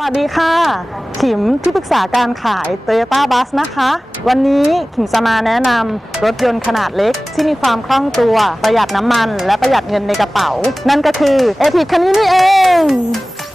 วัสดีค่ะ ขิมที่ปรึกษาการขาย Toyota Bus นะคะ วันนี้ขิมจะมาแนะนำรถยนต์ขนาดเล็ก ที่มีความคล่องตัว ประหยัดน้ำมัน และประหยัดเงินในกระเป๋า นั่นก็คือ a t i คันนี้นี่เอง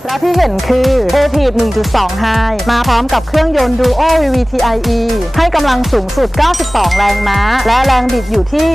และที่เห็นคือ a t i 1.2 High มาพร้อมกับเครื่องยนต์ Duo VVTIe ให้กำลังสูงสุด 92 แรงม้า และแรงบิดอยู่ที่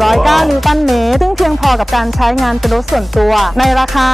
109 นิวตันเมตร ซึ่งเพียงพอกับการใช้งานเป็นรถส่วนตัว ในราคา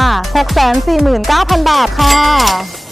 649,000 บาทค่ะ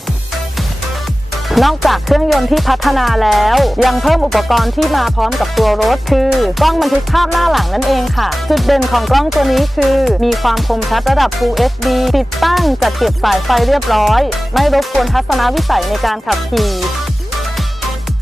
นอกจากเครื่องยนต์ที่พัฒนาแล้ว ยังเพิ่มอุปกรณ์ที่มาพร้อมกับตัวรถ คือกล้องบันทึกภาพหน้าหลังนั่นเองค่ะ จุดเด่นของกล้องตัวนี้คือ มีความคมชัดระดับ Full HD ติดตั้งจัดเก็บสายไฟเรียบร้อย ไม่รบกวนทัศนวิสัยในการขับขี่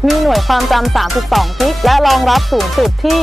มีหน่วยความจำ 32 กิก และรองรับสูงสุดที่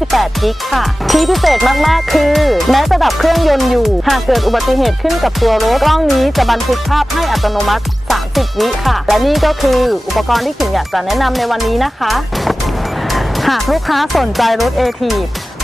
128 กิก ค่ะ ที่พิเศษมาก ๆ คือ แม้จะดับเครื่องยนต์อยู่ หากเกิดอุบัติเหตุขึ้นกับตัวรถกล้องนี้จะบันทึกภาพให้อัตโนมัติ 30 วิค่ะ และนี่ก็คืออุปกรณ์ที่ขิมอยากจะแนะนำในวันนี้นะคะ หากลูกค้าสนใจรถ a t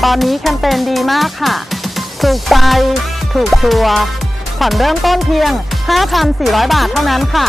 ตอนนี้แคมเปญดีมากค่ะ ถูกใจ ถูกชัวร์ผ่อนเริ่มต้นเพียง 5,400 บาทเท่านั้นค่ะ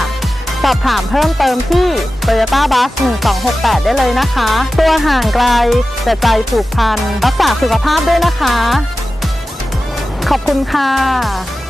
สอบถามเพิ่มเติมที่ Toyota Bus 1268 ได้เลยนะคะ ตัวห่างไกล แต่ใจผูกพัน รักษาสุขภาพด้วยนะคะ ขอบคุณค่ะ